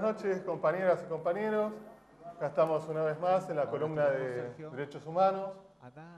buenas noches compañeras y compañeros. Acá estamos una vez más en la columna de Derechos Humanos.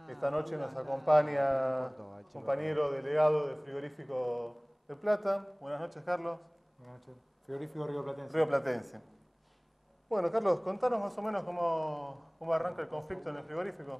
Esta noche nos acompaña compañero delegado del frigorífico de Plata. Buenas noches, Carlos. Buenas noches. Frigorífico Río Platense. Río Platense. Bueno, Carlos, contanos más o menos cómo, cómo arranca el conflicto en el frigorífico.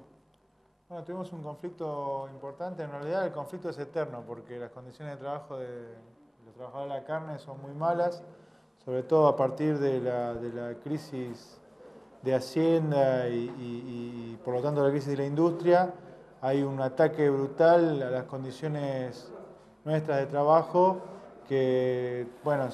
Bueno, tuvimos un conflicto importante. En realidad el conflicto es eterno porque las condiciones de trabajo de los trabajadores de la carne son muy malas sobre todo a partir de la, de la crisis de Hacienda y, por lo tanto la crisis de la industria, hay un ataque brutal a las condiciones nuestras de trabajo, que, bueno,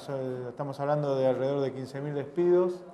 estamos hablando de alrededor de 15.000 despidos,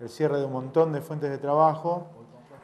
el cierre de un montón de fuentes de trabajo,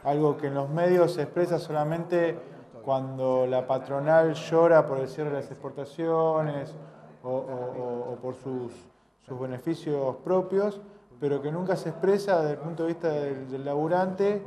algo que en los medios se expresa solamente cuando la patronal llora por el cierre de las exportaciones o por sus sus beneficios propios, pero que nunca se expresa desde el punto de vista del, laburante,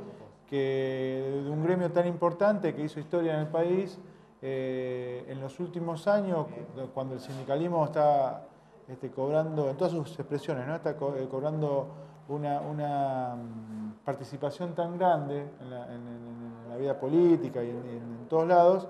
que de un gremio tan importante que hizo historia en el país, eh, en los últimos años, cuando el sindicalismo está este, cobrando, en todas sus expresiones, ¿no? está eh, cobrando una, mm, participación tan grande en la, vida política y en, en, todos lados,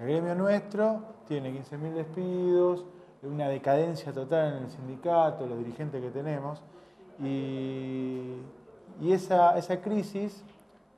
el gremio nuestro tiene 15.000 despidos, una decadencia total en el sindicato, los dirigentes que tenemos, y, esa, esa, crisis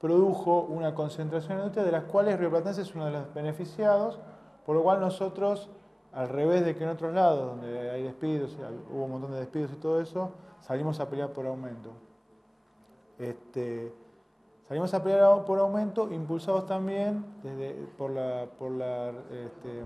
produjo una concentración de industria de las cuales Río Platense es uno de los beneficiados, por lo cual nosotros, al revés de que en otros lados, donde hay despidos, hubo un montón de despidos y todo eso, salimos a pelear por aumento. Este, salimos a pelear por aumento, impulsados también desde, por la, por la este,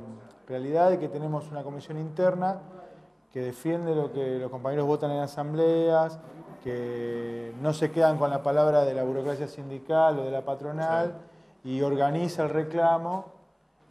realidad de que tenemos una comisión interna que defiende lo que los compañeros votan en asambleas, que no se quedan con la palabra de la burocracia sindical o de la patronal y organiza el reclamo,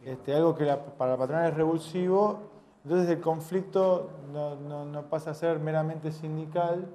este, algo que para la patronal es revulsivo. Entonces el conflicto no, pasa a ser meramente sindical,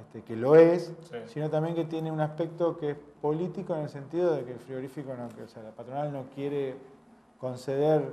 este, que lo es, sino también que tiene un aspecto que es político en el sentido de que el frigorífico, no, o sea, la patronal no quiere conceder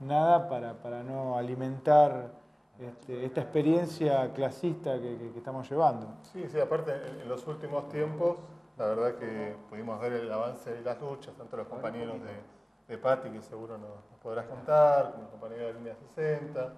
nada para, para no alimentar este, esta experiencia clasista que, estamos llevando. Sí, sí, aparte en, los últimos tiempos, la verdad que pudimos ver el avance de las luchas, tanto los compañeros de, de Pati, que seguro nos, podrás contar, como los compañeros de Línea 60,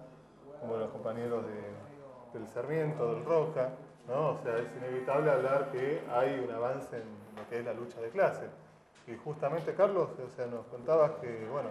como los compañeros del Sarmiento, del Roca, ¿no? O sea, es inevitable hablar que hay un avance en lo que es la lucha de clases. Y justamente, Carlos, o sea, nos contabas que, bueno,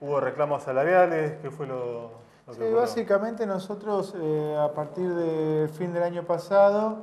¿Hubo reclamos salariales? ¿Qué fue lo, que Sí, básicamente nosotros eh, a partir del fin del año pasado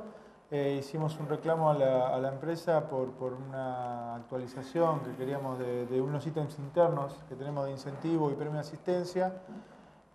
eh, hicimos un reclamo a la, empresa por, una actualización que queríamos de, unos ítems internos que tenemos de incentivo y premio de asistencia.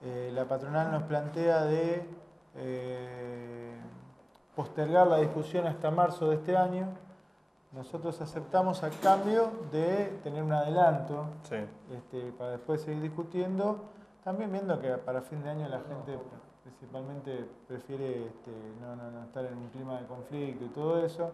Eh, la patronal nos plantea de postergar la discusión hasta marzo de este año nosotros aceptamos a cambio de tener un adelanto este, para después seguir discutiendo, también viendo que para fin de año la gente principalmente prefiere este, no, estar en un clima de conflicto y todo eso.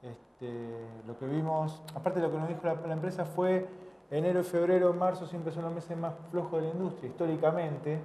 Este, lo que vimos, aparte de lo que nos dijo la, empresa fue enero, febrero, marzo siempre son los meses más flojos de la industria, históricamente,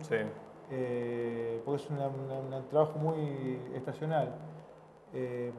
eh, porque es un trabajo muy estacional. Eh,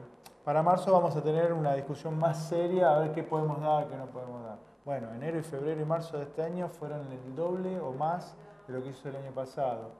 para marzo vamos a tener una discusión más seria a ver qué podemos dar, qué no podemos dar. Bueno, enero y febrero y marzo de este año fueron el doble o más de lo que hizo el año pasado.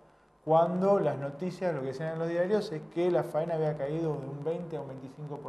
Cuando las noticias, lo que decían en los diarios, es que la faena había caído de un 20 a un 25%.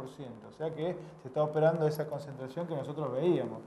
O sea que se está operando esa concentración que nosotros veíamos.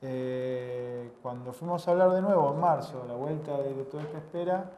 Eh, cuando fuimos a hablar de nuevo en marzo, la vuelta de, toda esta espera,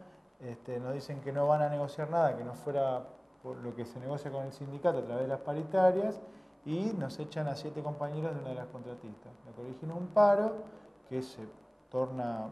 este, nos dicen que no van a negociar nada, que no fuera por lo que se negocia con el sindicato a través de las paritarias y nos echan a siete compañeros de una de las contratistas, lo que origina un paro que se torna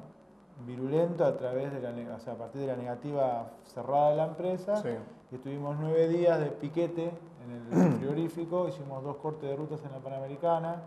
virulento a través de la, o sea, a partir de la negativa cerrada de la empresa. Y estuvimos nueve días de piquete en el frigorífico, hicimos dos cortes de rutas en la Panamericana,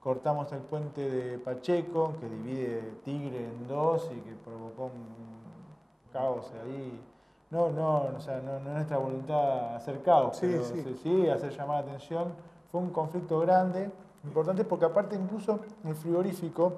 cortamos el puente de Pacheco que divide Tigre en dos y que provocó un caos ahí no, no, o sea, no, no es nuestra voluntad hacer caos, sí, sí. sí, hacer llamar la atención. Fue un conflicto grande, importante, porque aparte incluso el frigorífico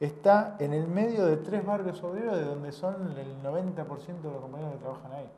está en el medio de tres barrios obreros de donde son el 90% de los compañeros que trabajan ahí.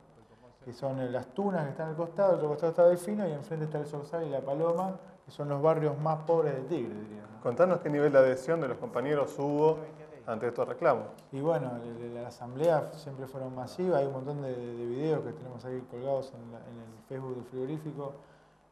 que son las tunas que están al costado, el otro costado está Delfino y enfrente está el Sorsal y la Paloma, que son los barrios más pobres de Tigre, diríamos. Contanos qué nivel de adhesión de los compañeros hubo ante estos reclamos. Y bueno, la asamblea siempre fueron masivas, hay un montón de, videos que tenemos ahí colgados en, el Facebook del frigorífico,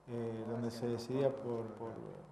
eh, donde se decidía por,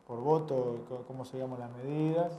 por, voto cómo seguíamos las medidas.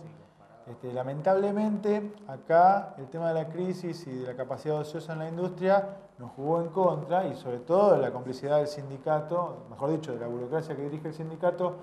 Este, lamentablemente, acá el tema de la crisis y de la capacidad ociosa en la industria nos jugó en contra y sobre todo la complicidad del sindicato, mejor dicho, de la burocracia que dirige el sindicato,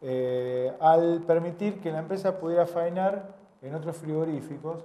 eh, al permitir que la empresa pudiera faenar en otros frigoríficos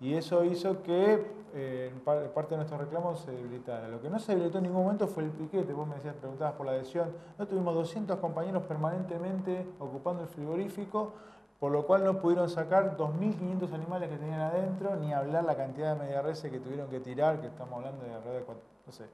y eso hizo que eh, parte de nuestros reclamos se debilitara. Lo que no se debilitó en ningún momento fue el piquete, vos me decías, preguntabas por la adhesión, no tuvimos 200 compañeros permanentemente ocupando el frigorífico, por lo cual no pudieron sacar 2.500 animales que tenían adentro, ni hablar la cantidad de media reses que tuvieron que tirar, que estamos hablando de alrededor de, no sé,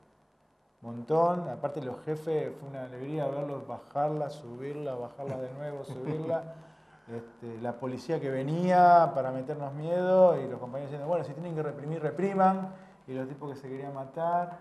montón. Aparte los jefes, fue una alegría verlos bajarla, subirla, bajarla de nuevo, subirla. Este, la policía que venía para meternos miedo y los compañeros diciendo, bueno, si tienen que reprimir, repriman, y los tipos que se querían matar.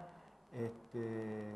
Este,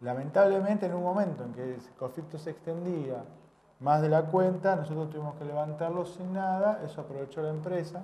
lamentablemente en un momento en que el conflicto se extendía más de la cuenta, nosotros tuvimos que levantarlo sin nada, eso aprovechó la empresa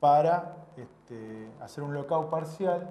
para este, hacer un lockout parcial,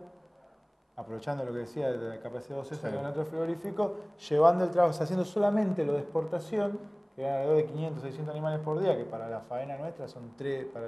aprovechando lo que decía de la capacidad ociosa sí. de otro frigorífico, llevando el trabajo, haciendo solamente lo de exportación, que eran alrededor de 500, 600 animales por día, que para la faena nuestra son tres, para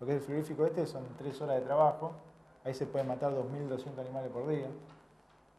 lo que es el frigorífico este son tres horas de trabajo, ahí se pueden matar 2.200 animales por día.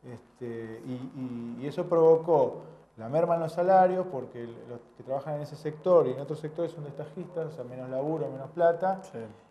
Este, y, eso provocó la merma en los salarios, porque los que trabajan en ese sector y en otros sectores son destajistas, o sea, menos laburo, menos plata.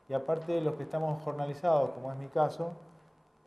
Y aparte los que estamos jornalizados, como es mi caso,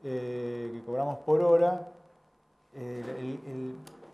eh, que cobramos por hora,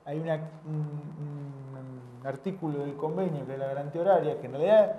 hay una, un artículo del convenio que es la garantía horaria, que en realidad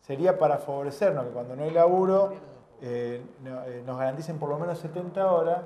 sería para favorecernos que cuando no hay laburo eh, eh, nos garanticen por lo menos 70 horas.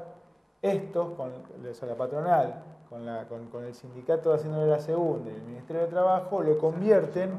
Estos, con la patronal, con, el sindicato haciéndole la segunda y el Ministerio de Trabajo, lo convierten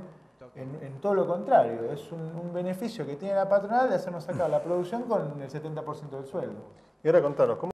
en, todo lo contrario. Es un, beneficio que tiene la patronal de hacernos sacar la producción con el 70% del sueldo. Y ahora contanos, ¿cómo